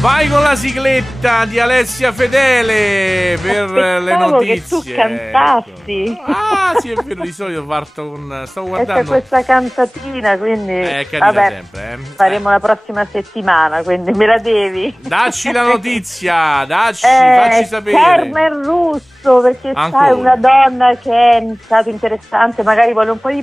Vai con la sigletta di Alessia Fedele per Aspettavo le notizie. che tu cantassi. Ah, sì, è vero, di solito parto con... Stavo c'è guardando... questa cantatina, quindi carina vabbè, sempre, eh. faremo la prossima settimana, quindi me la devi. Dacci la notizia, dacci, Eh, facci sapere. Carmen Russo, perché Ancora? sai, una donna che è stato interessante, magari vuole un po' di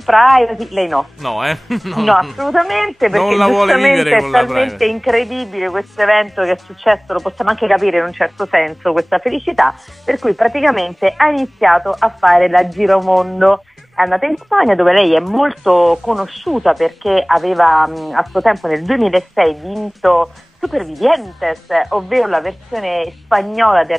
privacy, lei no. No, eh? No, assolutamente, perché Non la vuole giustamente vivere è talmente incredibile questo evento che è successo, lo possiamo anche capire in un certo senso, questa felicità, per cui praticamente ha iniziato a fare la giromondo. È andata in Spagna dove lei è molto conosciuta perché aveva a suo tempo nel 2006 vinto Supervivientes, ovvero la versione spagnola del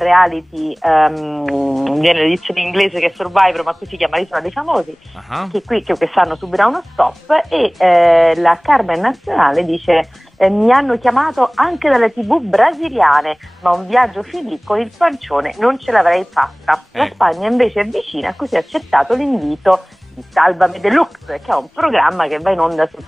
reality, um, viene l'edizione inglese che è Survivor, ma qui si chiama L'isola dei famosi, Ah, che qui che quest'anno subirà uno stop e eh, la Carmen Nazionale dice eh, mi hanno chiamato anche dalle tv brasiliane ma un viaggio fin lì con il pancione non ce l'avrei fatta la Ecco. Spagna invece è vicina così ha accettato l'invito di Salvame Deluxe che è un programma che va in onda su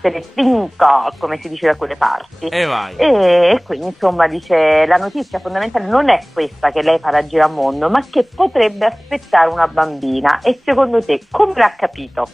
Telecinco come si dice da quelle parti E vai. e quindi insomma dice la notizia fondamentale non è questa che lei farà giramondo, ma che potrebbe aspettare una bambina. E secondo te come l'ha capito?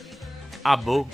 Ah, boh.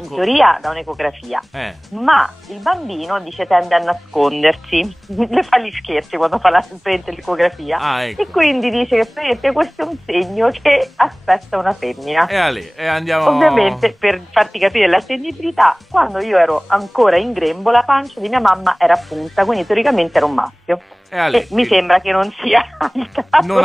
In Co- teoria da un'ecografia. Eh. Ma il bambino dice tende a nascondersi, le fa gli scherzi quando fa la presente l'ecografia Ah, ecco. e quindi dice che praticamente questo è un segno che aspetta una femmina. E allì, e andiamo... Ovviamente per farti capire l'attendibilità, quando io ero ancora in grembo la pancia di mia mamma era punta, quindi teoricamente era un maschio. E allì. E mi sembra che non sia. Non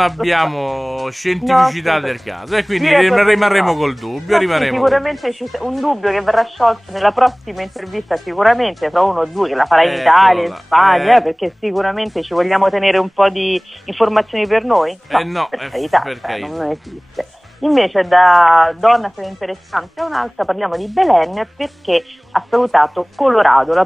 abbiamo scientificità No, del caso e quindi proprio rimarremo no. col dubbio. No, sì, rimarremo sicuramente ci sa- un dubbio che verrà sciolto nella prossima intervista, sicuramente tra uno o due che la farà in Eccola Italia, in. Spagna, Eh. eh, perché sicuramente ci vogliamo tenere un po' di informazioni per noi. Eh no, per eh, carità, per cioè, carità. non esiste. Invece da donna se interessante a un'altra parliamo di Belen perché ha salutato Colorado. La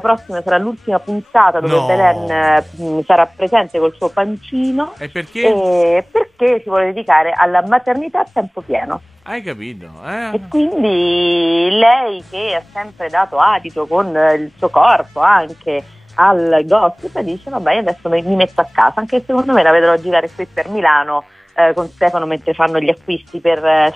prossima sarà l'ultima puntata dove No. Belen mh, sarà presente col suo pancino. E perché? eh, perché si vuole dedicare alla maternità a tempo pieno. Hai capito? Eh? E quindi lei che ha sempre dato adito con il suo corpo anche al gossip dice vabbè adesso mi, mi metto a casa anche secondo me la vedrò girare qui per Milano eh, con Stefano mentre fanno gli acquisti per eh,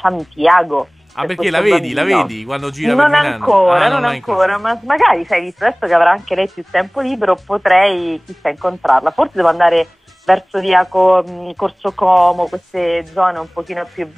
Santiago Ah, per perché la vedi, la bambino. vedi quando gira non ancora, Ah, non l'hai ancora, ma magari sai visto adesso che avrà anche lei più tempo libero potrei chissà incontrarla, forse devo andare verso via mh, Corso Como, queste zone un pochino più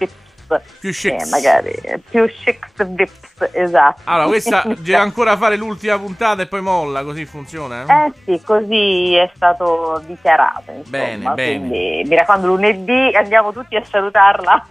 vips, Più chic. eh, magari eh, più chic vips, esatto. Allora, questa deve ancora fare l'ultima puntata e poi molla, così funziona? eh? Eh sì, così è stato dichiarato. Insomma. Bene, bene. Quindi mi raccomando, lunedì andiamo tutti a salutarla.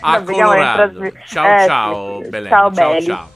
A Colorado. trasmi- Ciao, Eh, ciao, sì. Belen. Ciao, ciao, belli. ciao.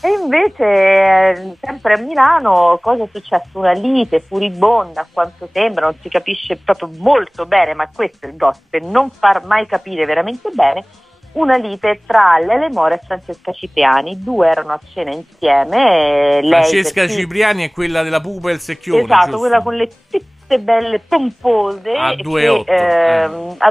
E invece, eh, sempre a Milano, cosa è successo? Una lite furibonda, a quanto sembra, non si capisce proprio molto bene, ma questo è il gossip, non far mai capire veramente bene. Una lite tra Lele Mora e Francesca Cipriani, due erano a cena insieme. Francesca per chi- Cipriani è quella della pupa e il secchione. Esatto, giusto? quella con le tette belle pompose. A e 2,8, che, ehm, A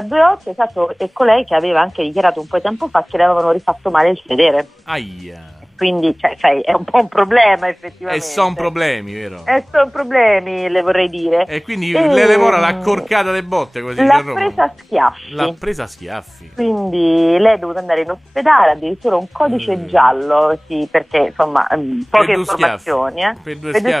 2,8, esatto, e colei che aveva anche dichiarato un po' di tempo fa che le avevano rifatto male il sedere. Aia. Quindi, cioè, sai, è un po' un problema E effettivamente. sono problemi, vero? E sono problemi, le vorrei dire. E quindi Ehm, Lele Mora l'ha corcata le botte così L'ha presa a schiaffi. L'ha presa a schiaffi. Quindi lei è dovuta andare in ospedale, addirittura un codice Mm. giallo, sì, perché insomma ehm, poche due informazioni. eh. Per due Per schiaffi.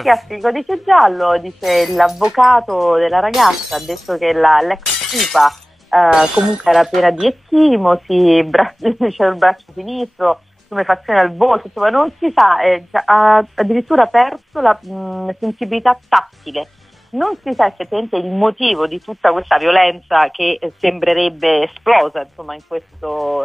schiaffi il codice giallo, dice l'avvocato della ragazza, ha detto che la, l'ex pupa eh, comunque era piena di ecchimosi, bra- c'era il braccio sinistro, tumefazione al volto, insomma non si sa, eh, già- ha addirittura perso la mh, sensibilità tattile. Non si sa effettivamente il motivo di tutta questa violenza che eh, sembrerebbe esplosa insomma, in questo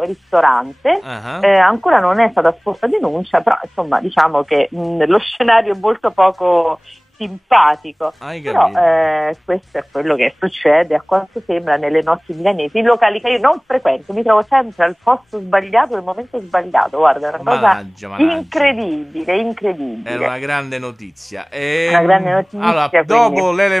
ristorante. Ah, Eh, ancora non è stata esposta denuncia, però insomma diciamo che mh, lo scenario è molto poco simpatico. Però eh, questo è quello che succede a quanto sembra nelle notti milanesi, in locali che io non frequento, mi trovo sempre al posto sbagliato, nel momento sbagliato, guarda, è una cosa Mannaggia, mannaggia. incredibile, incredibile. Era una grande notizia. E, Una grande notizia, Allora, quindi. dopo Lele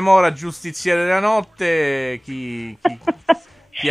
Mora, giustiziere della notte, chi, chi,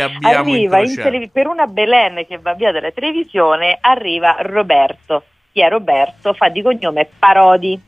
arriva in incrociato? tele- per una Belen che va via dalla televisione, arriva Roberto. Chi è Roberto? Fa di cognome Parodi.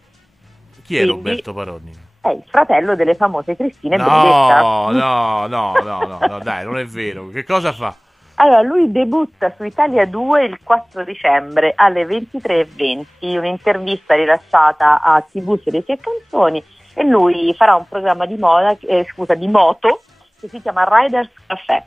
Chi è quindi- Roberto Parodi? è il fratello delle famose Cristina e no, Benedetta. No, no, no, no, no, dai, non è vero. Che cosa fa? Allora, lui debutta su Italia 2 il 4 dicembre alle 23.20, un'intervista rilasciata a TV Serie e Canzoni e lui farà un programma di, moda, eh, scusa, di moto che si chiama Riders Café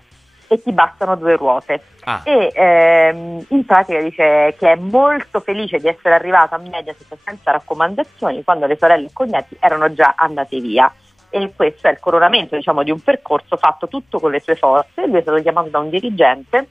e ti bastano due ruote. Ah. E ehm, in pratica dice che è molto felice di essere arrivato a Mediaset senza raccomandazioni quando le sorelle e cognati erano già andate via. E questo è il coronamento diciamo, di un percorso fatto tutto con le sue forze. Lui è stato chiamato da un dirigente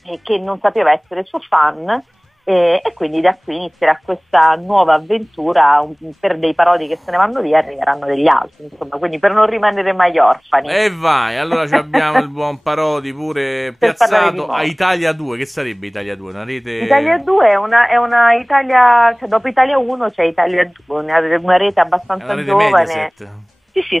eh, che non sapeva essere suo fan e, e, quindi da qui inizierà questa nuova avventura per dei parodi che se ne vanno via arriveranno degli altri insomma quindi per non rimanere mai orfani. E vai allora abbiamo il buon parodi pure piazzato a Italia 2 che sarebbe Italia 2 una rete Italia 2 è una, è una Italia cioè dopo Italia 1 c'è Italia 2 una, una rete abbastanza rete giovane. Mediaset. sì sì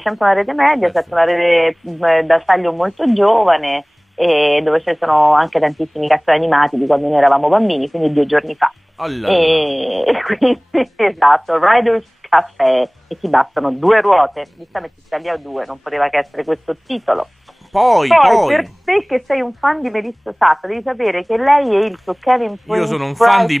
sempre una rete media sempre una rete eh, da taglio molto giovane dove ci sono anche tantissimi cartoni animati di quando noi eravamo bambini, quindi due giorni fa. Allora. E, e quindi esatto, Riders Café e ti bastano due ruote, giustamente Italia 2, non poteva che essere questo titolo. Poi, poi, poi, per te che sei un fan di Melissa Satta, devi sapere che lei e il suo Kevin Prince Io sono un fan di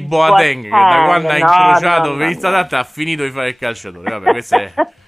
Boateng che da quando ha incrociato no, Melissa no. Satta ha finito di fare il calciatore. Vabbè, questo è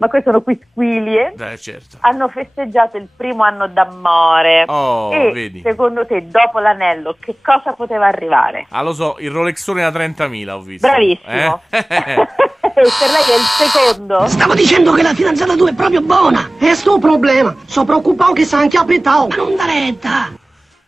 ma queste sono quisquilie, eh, certo. hanno festeggiato il primo anno d'amore. Oh, e vedi. secondo te, dopo l'anello, che cosa poteva arrivare? Ah, lo so, il Rolexone da 30.000 ho visto. Bravissimo. Eh? per lei è il secondo. Stavo dicendo che la fidanzata tua è proprio buona. È sto problema. Sono preoccupato che sa anche a petao. Ma non da retta.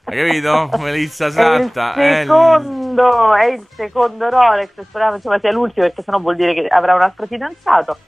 Hai capito? Melissa Satta. È il secondo, è il secondo Rolex. Speriamo insomma, sia l'ultimo perché sennò vuol dire che avrà un altro fidanzato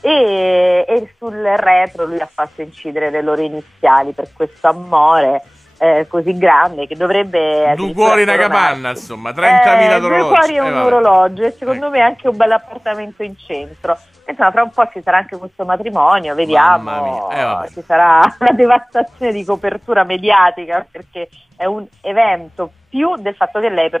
e, e, sul retro lui ha fatto incidere le loro iniziali per questo amore eh, così grande che dovrebbe due cuori in una capanna insomma 30.000 eh, orologi due cuori e un eh, orologio e secondo eh. me anche un bel appartamento in centro. Insomma fra un po' ci sarà anche questo matrimonio vediamo. Eh, ci sarà una devastazione di copertura mediatica perché è un evento più del fatto che lei per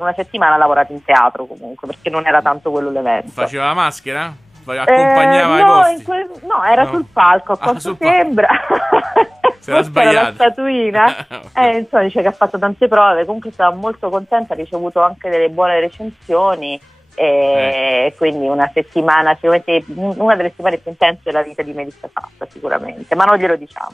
una settimana ha lavorato in teatro comunque perché non era tanto quello l'evento. Faceva la maschera? Accompagnava eh, no, quel, no, era no. sul palco, a ah, quanto sembra. Si era sbagliata. la statuina. okay. eh, insomma, dice che ha fatto tante prove, comunque stava molto contenta, ha ricevuto anche delle buone recensioni eh. quindi una settimana, sicuramente una delle settimane più intense della vita di Melissa Sassa sicuramente, ma non glielo diciamo.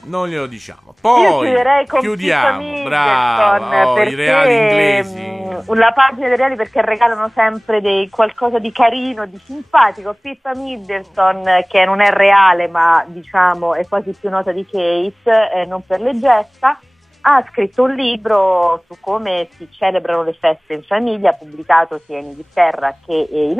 Non glielo diciamo. Poi chiudiamo, bravo, oh, i reali inglesi. Mm, la pagina dei reali perché regalano sempre dei, qualcosa di carino, di simpatico. Pippa Middleton che non è reale ma diciamo è quasi più nota di Kate, eh, non per le gesta ha scritto un libro su come si celebrano le feste in famiglia, pubblicato sia in Inghilterra che in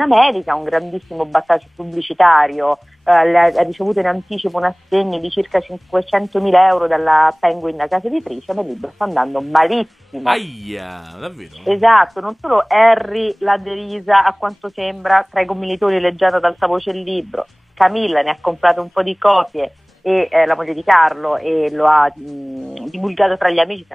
America, un grandissimo battaggio pubblicitario, eh, ha ricevuto in anticipo un assegno di circa 500.000 euro dalla Penguin, la casa editrice, ma il libro sta andando malissimo. Aia, davvero? Esatto, non solo Harry l'ha derisa a quanto sembra tra i commilitori leggendo ad alta voce il libro, Camilla ne ha comprato un po' di copie, e eh, la moglie di Carlo e lo ha mh, divulgato tra gli amici che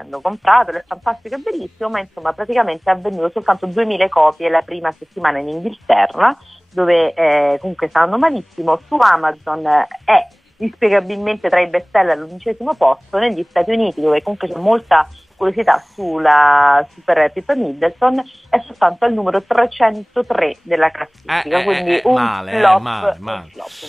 hanno comprato, è fantastico e bellissimo, ma insomma praticamente ha venduto soltanto 2000 copie la prima settimana in Inghilterra, dove eh, comunque stanno malissimo, su Amazon eh, è inspiegabilmente tra i best seller all'undicesimo posto, negli Stati Uniti dove comunque c'è molta curiosità sulla Super Pippa Middleton è soltanto al numero 303 della classifica, eh, eh quindi eh, un, male, flop, male, male. un flop, un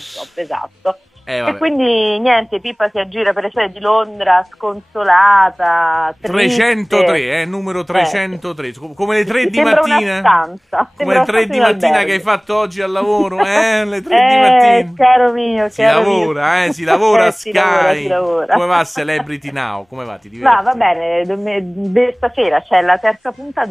flop, esatto. Eh, e quindi niente, Pippa si aggira per le strade di Londra sconsolata. Triste. 303, eh, numero 303, eh. come le 3 di mattina. Stanza, come le 3 di mattina che hai fatto oggi al lavoro, eh, le 3 eh, di mattina. Caro mio, si caro lavora, mio. eh, si lavora a si Sky. lavora, si lavora. Come va Celebrity Now? Come va? Ti diverti? No, va bene, stasera c'è la terza puntata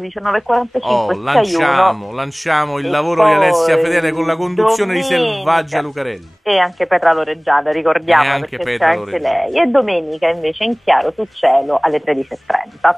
19.45. Oh, lanciamo, lanciamo il e lavoro di Alessia Fedele con la conduzione domenica. di Selvaggia Lucarelli. E anche Petra Loreggiana, ricordiamo perché c'è anche lei. E domenica invece in chiaro sul cielo alle 13.30.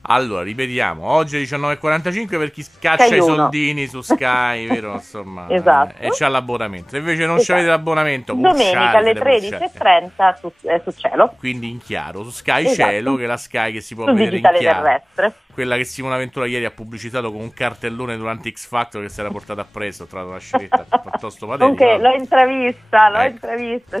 Allora, ripetiamo, oggi alle 19.45 per chi caccia Sky i soldini su Sky, vero? Insomma, Esatto. eh, e c'ha l'abbonamento. Se invece non Esatto. c'avete l'abbonamento, Domenica alle pulciate, 13.30 su, eh, su cielo, Quindi in chiaro, su Sky Esatto. Cielo, che è la Sky che si può sul vedere in chiaro. terrestre. Quella che Simona Ventura ieri ha pubblicitato con un cartellone durante X Factor che si era portato appresso, tra una scenetta piuttosto patetica. Comunque l'ho intravista, l'ho Ecco. intravista.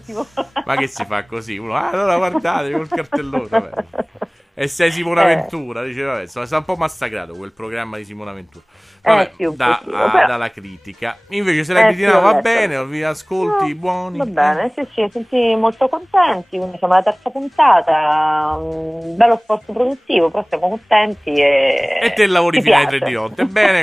Simone. Ma che si fa così? Uno, ah, allora guardate col cartellone. vabbè. E sei Simona Eh. Ventura, dice, vabbè, insomma, sta un po' massacrato quel programma di Simona Ventura. Eh, Vabbè, un da- ah, però- dalla critica. Invece Celebrity Eh, sì, Now ho va bene, vi ascolti No, buoni. Va bene, sì, sì, senti molto contenti. Quindi siamo alla terza puntata. Un bello sforzo produttivo, però siamo contenti. E, E te lavori fino alle piace. 3 di notte. Bene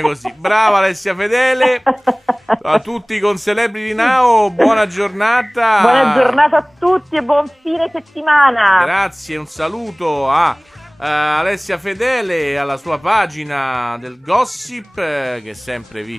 così. Brava Alessia Fedele. A tutti con Celebrity Now, buona giornata. Buona giornata a tutti e buon fine settimana. Grazie, un saluto a eh, Alessia Fedele e alla sua pagina del gossip eh, che sempre vi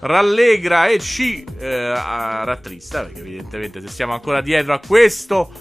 rallegra e ci eh, rattrista perché evidentemente se siamo ancora dietro a questo